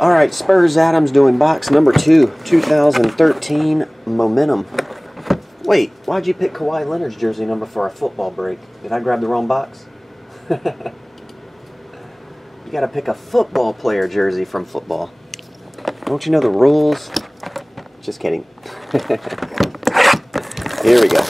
All right, Spurs Adams doing box number two, 2013 Momentum. Wait, why'd you pick Kawhi Leonard's jersey number for a football break? Did I grab the wrong box? you gotta pick a football player jersey from football. Don't you know the rules? Just kidding. Here we go.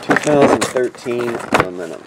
2013 Momentum.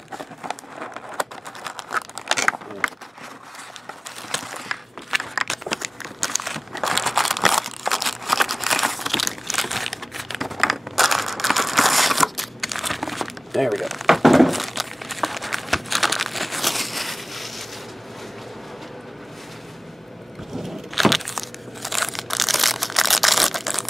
There we go.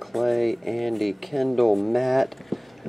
Clay, Andy, Kendall, Matt,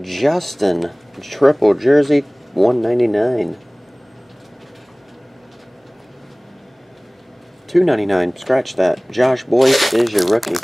Justin, triple jersey, 199. 299. Scratch that. Josh Boyce is your rookie.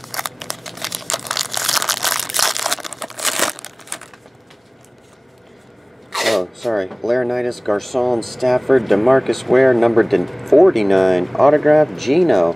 Sorry. Laronitis, Garcon, Stafford, Demarcus Ware, number 49. Autograph, Geno.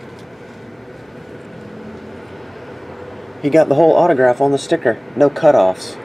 He got the whole autograph on the sticker. No cutoffs.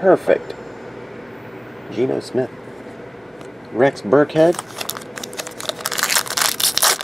Perfect. Geno Smith. Rex Burkhead.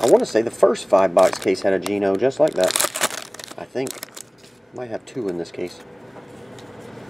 I want to say the first five box case had a Geno just like that. I think. Might have two in this case.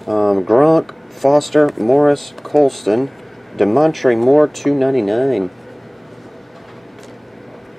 Um, Gronk, Foster, Morris, Colston, Damontre Moore, 299.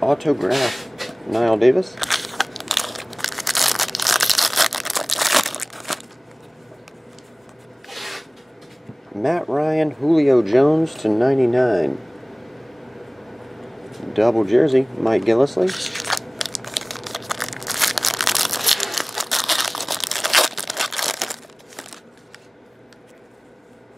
Autograph, Knile Davis. Matt Ryan, Julio Jones to 99. Double jersey, Mike Gillislee.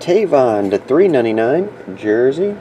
Tavon to 399 jersey.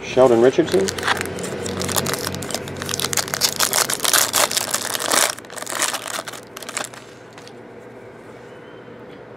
Sheldon Richardson.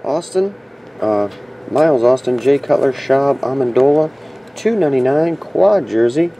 Austin, uh, Miles Austin, Jay Cutler, Schaub, Amendola, 299 quad jersey.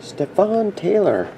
Stepfan Taylor.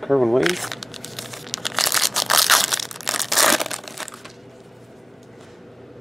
Kerwynn Williams.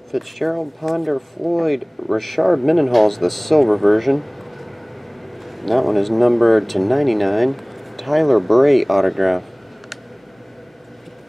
Fitzgerald, Ponder, Floyd, Rashard Mendenhall's the silver version. That one is numbered to 99. Tyler Bray autograph.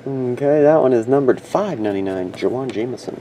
Okay, that one is numbered 599. Jawan Jamison.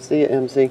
See ya, MC.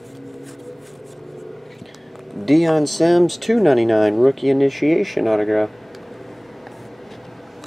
Dion Sims, 299. Rookie initiation autograph.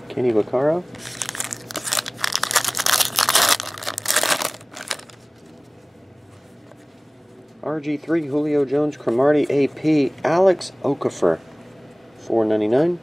Kenny Vaccaro. RG3, Julio Jones, Cromartie, AP, Alex Okafor, 499.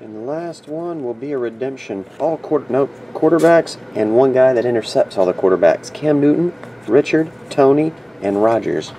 And the last one will be a redemption. All quarter, no, quarterbacks and one guy that intercepts all the quarterbacks. Cam Newton, Richard, Tony, and Rodgers.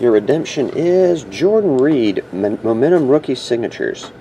Your redemption is Jordan Reed, Momentum Rookie Signatures.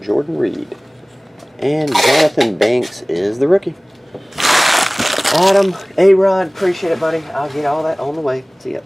Jordan Reed. And Jonathan Banks is the rookie. Adam, A-Rod, appreciate it, buddy. I'll get all that on the way. See ya.